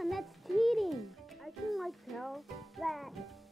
on, that's cheating. I can like tell that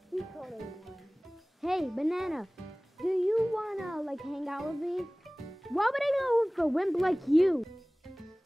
he totally won. Hey, Banana, do you wanna like hang out with me? Why would I go with a wimp like you?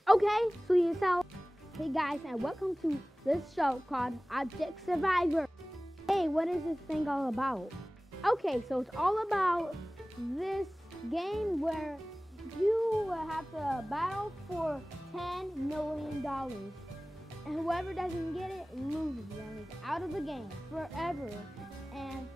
Okay, so yourself. Hey guys, and welcome to this show called Object Survivor. Hey, what is this thing all about? Okay, so it's all about this game where you have to battle for $10 million. And whoever doesn't get it loses and is out of the game forever. And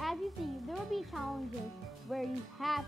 as you see, there will be challenges where you have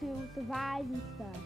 to survive and stuff.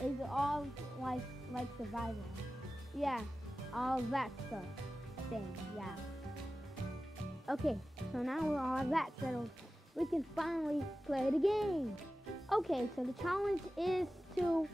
It's all like like survival. Yeah, all that stuff. Thing, yeah. Okay, so now with all that settled, we can finally play the game. Okay, so the challenge is to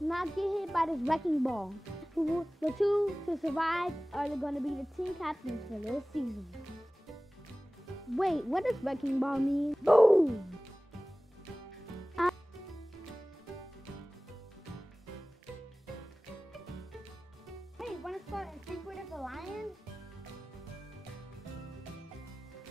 not get hit by this wrecking ball. The two to survive are going to be the team captains for this season. Wait, what does wrecking ball mean? Boom! Uh, hey, secret of the?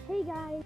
Hey guys.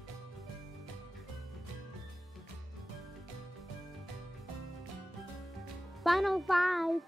Final five.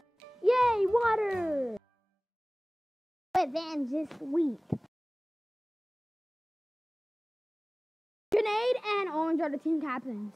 Revenge is sweet. Grenade and Orange are the team captains.